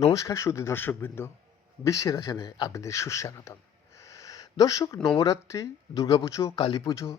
নমস্কার সুদী দর্শকবৃন্দ বিশ্বের আসানে আপনাদের সুস্বাগতম। দর্শক, নবরাত্রি, দুর্গাপুজো কালী পুজো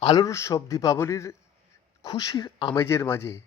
আলোর উৎসব, দীপাবলির খুশির আমেজের মাঝে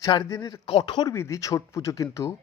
চার দিনের কঠোর বিধি ছট পুজো কিন্তু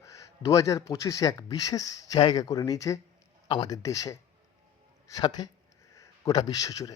দু হাজার পঁচিশে এক বিশেষ জায়গা করে নিয়েছে আমাদের দেশে। সাথে গোটা বিশ্ব জুড়ে।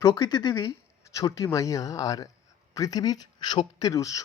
প্রকৃতি দেবী ছোটি মাইয়া আর পৃথিবীর শক্তির উৎস।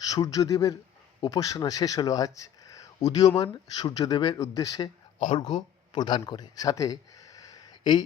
সূর্যদেবের উপাসনা শেষ হলো আজ। উদীয়মান সূর্যদেবের উদ্দেশ্যে অর্ঘ্য প্রদান করে। সাথে এই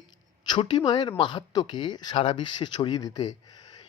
ছোটি মায়ের মাহাত্ম্যকে সারা বিশ্বে ছড়িয়ে দিতে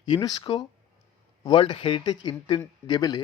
ইউনেস্কো ওয়ার্ল্ড হেরিটেজ ইন্টেনজেবেলে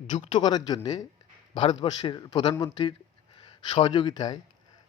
যুক্ত করার জন্যে ভারতবর্ষের প্রধানমন্ত্রীর সহযোগিতায়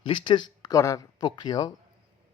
লিস্টেড করার প্রক্রিয়াও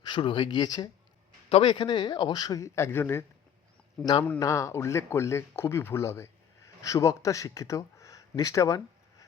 শুরু হয়ে গিয়েছে। তবে এখানে অবশ্যই একজনের নাম না উল্লেখ করলে খুবই ভুল হবে। সুবক্তা শিক্ষিত, নিষ্ঠাবান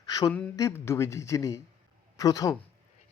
সন্দীপ দুবেজি, যিনি প্রথম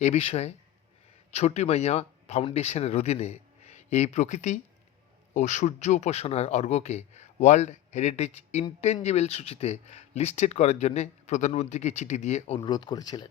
এ বিষয়ে ছোটি মাইয়া ফাউন্ডেশনের অধীনে এই প্রকৃতি ও সূর্য উপাসনার অর্ঘ্যকে ওয়ার্ল্ড হেরিটেজ ইনটেঞ্জিবল সূচিতে লিস্টেড করার জন্য প্রধানমন্ত্রীকে চিঠি দিয়ে অনুরোধ করেছিলেন।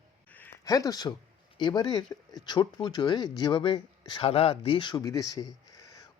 হ্যাঁ দর্শক, এবারের ছট পুজোয় যেভাবে সারা দেশ ও বিদেশে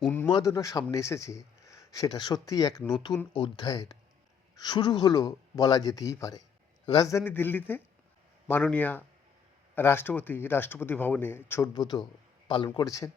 উন্মাদনা সামনে এসেছে, সেটা সত্যি এক নতুন অধ্যায়ের। শুরু হলো বলা যেতেই পারে। রাজধানী দিল্লিতে মাননীয় রাষ্ট্রপতি রাষ্ট্রপতি ভবনে ছোটব্রত পালন করেছেন।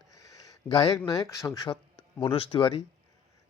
গায়ক, নায়ক, সাংসদ মনোজ তিওয়ারি,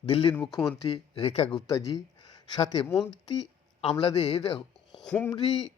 দিল্লির মুখ্যমন্ত্রী রেখা গুপ্তাজি, সাথে মন্ত্রী আমলাদের হুমরি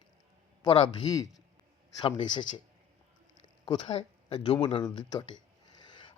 পরা ভিড় সামনে এসেছে। কোথায়? যমুনা নদীর তটে।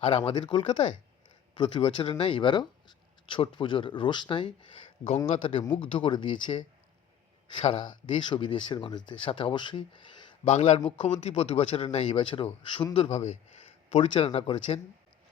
আর আমাদের কলকাতায়? প্রতি বছরের ন্যায় এবারও ছট পুজোর রোশনাই গঙ্গা তটে মুগ্ধ করে দিয়েছে সারা দেশ ও বিদেশের মানুষদের। সাথে অবশ্যই বাংলার মুখ্যমন্ত্রী প্রতি বছরের ন্যায় এবছরও সুন্দরভাবে পরিচালনা করেছেন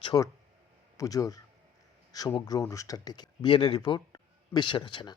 ছট পুজোর সমগ্র অনুষ্ঠানটিকে। বিএনএ রিপোর্ট বিশ্ব রচনা